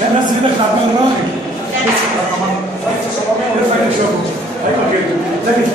لا الناس هنا بتلعب بيها الراجل ارفع إيدك شوفه أيوه كده ده كده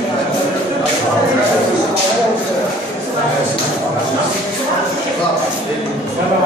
يلا يا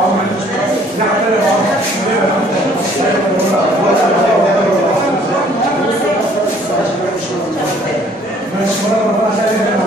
تانية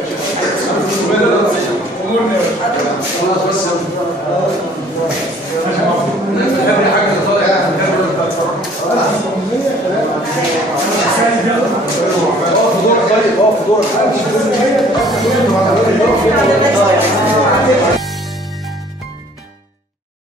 Of, dur.